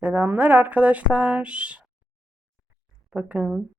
Selamlar arkadaşlar. Bakın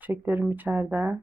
çiçeklerim içeride.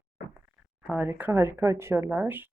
Harika harika açıyorlar.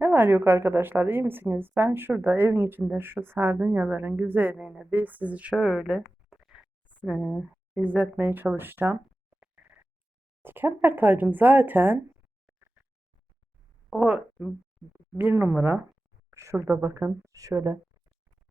Ne var yok arkadaşlar iyi misiniz? Ben şurada evin içinde şu sardunyaların güzelliğini bir sizi şöyle e, izletmeye çalışacağım. Dikenler tacım zaten o bir numara. Şurada bakın şöyle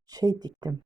şey diktim.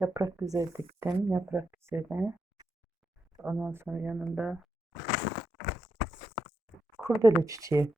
Yaprak güzel diktim. Yaprak güzeli. Ondan sonra yanında kurdele çiçeği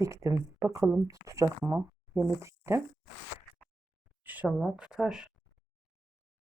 diktim. Bakalım tutacak mı? Yeni diktim. İnşallah tutar.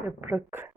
Yaprak.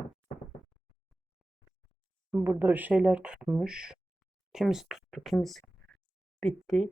Burada şeyler tutmuş. Kimisi tuttu, kimisi bitti.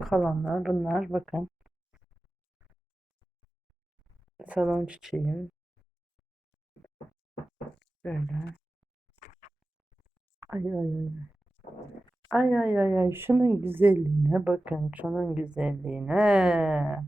Kalanlar bunlar. Bakın. Salon çiçeğim. Böyle. Ay ay ay. Ay ay ay ay. Şunun güzelliğine bakın. Şunun güzelliğine.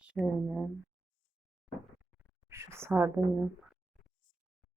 Şöyle. Şu sardunya.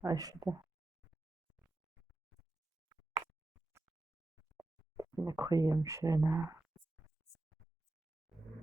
Ay şurada. Yine koyayım şöyle.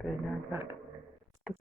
Böyle bak.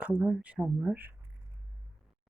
Kalan şam var.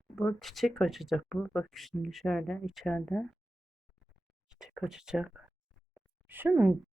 Bu çiçek açacak bu. Bak şimdi şöyle içeride çiçek açacak. Şunun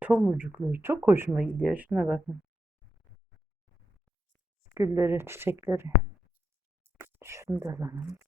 tomurcukları çok hoşuma gidiyor. Şuna bakın. Gülleri, çiçekleri. Şunu da alalım.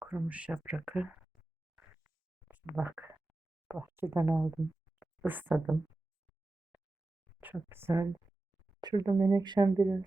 Kurumuş yaprakı. Bak. Bahçeden aldım. Isladım. Çok güzel. Şurada menekşem biraz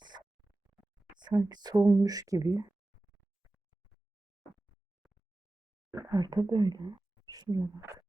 sanki solmuş gibi. Bunlar da böyle. Şuna bak.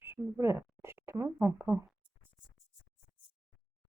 Şimdi buraya diktim ama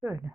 böyle.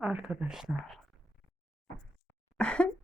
Arkadaşlar.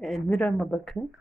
Elmira'ma bakın.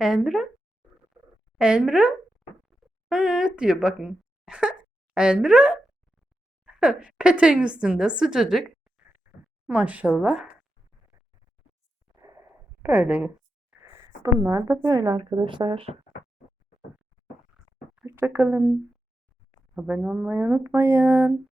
Elmira? Elmira? Evet diyor bakın. Elmira? Peteğin üstünde sıcacık. Maşallah. Böyle. Bunlar da böyle arkadaşlar. Hoşçakalın. Abone olmayı unutmayın.